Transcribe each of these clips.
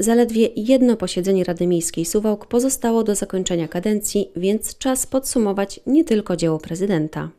Zaledwie jedno posiedzenie Rady Miejskiej Suwałk pozostało do zakończenia kadencji, więc czas podsumować nie tylko dzieło prezydenta.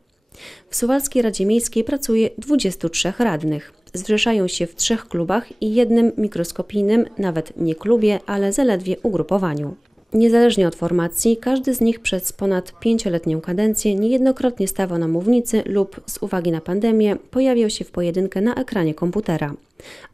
W Suwalskiej Radzie Miejskiej pracuje 23 radnych. Zrzeszają się w trzech klubach i jednym mikroskopijnym, nawet nie klubie, ale zaledwie ugrupowaniu. Niezależnie od formacji, każdy z nich przez ponad pięcioletnią kadencję niejednokrotnie stawał na mównicy lub z uwagi na pandemię pojawiał się w pojedynkę na ekranie komputera.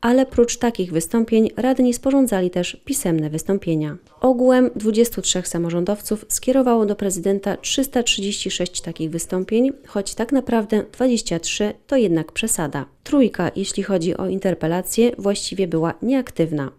Ale prócz takich wystąpień radni sporządzali też pisemne wystąpienia. Ogółem 23 samorządowców skierowało do prezydenta 336 takich wystąpień, choć tak naprawdę 23 to jednak przesada. Trójka, jeśli chodzi o interpelację, właściwie była nieaktywna.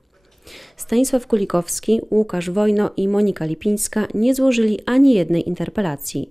Stanisław Kulikowski, Łukasz Wojno i Monika Lipińska nie złożyli ani jednej interpelacji.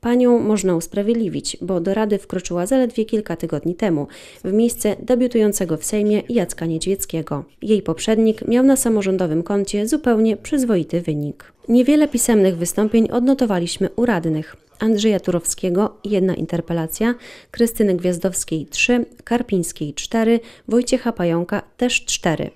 Panią można usprawiedliwić, bo do Rady wkroczyła zaledwie kilka tygodni temu, w miejsce debiutującego w Sejmie Jacka Niedźwieckiego. Jej poprzednik miał na samorządowym koncie zupełnie przyzwoity wynik. Niewiele pisemnych wystąpień odnotowaliśmy u radnych. Andrzeja Turowskiego jedna interpelacja, Krystyny Gwiazdowskiej trzy, Karpińskiej cztery, Wojciecha Pająka też cztery.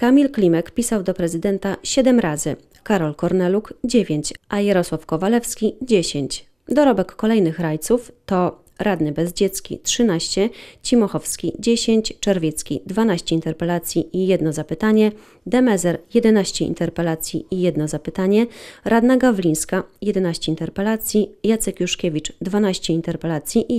Kamil Klimek pisał do prezydenta 7 razy, Karol Korneluk 9, a Jarosław Kowalewski 10. Dorobek kolejnych rajców to radny Bezdziecki 13, Cimochowski 10, Czerwiecki 12 interpelacji i jedno zapytanie, Demezer 11 interpelacji i jedno zapytanie, radna Gawlińska 11 interpelacji, Jacek Juszkiewicz 12 interpelacji i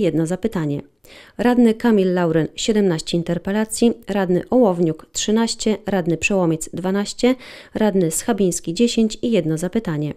jedno zapytanie. Radny Kamil Lauren 17 interpelacji, radny Ołowniuk 13, radny Przełomiec 12, radny Schabiński 10 i jedno zapytanie.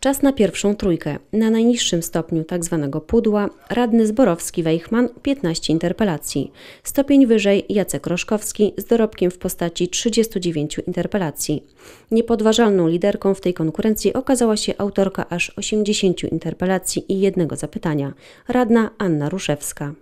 Czas na pierwszą trójkę. Na najniższym stopniu tzw. Tak pudła radny Zborowski-Weichmann 15 interpelacji. Stopień wyżej Jacek Roszkowski z dorobkiem w postaci 39 interpelacji. Niepodważalną liderką w tej konkurencji okazała się autorka aż 80 interpelacji i jednego zapytania. Radna Anna Ruszewska.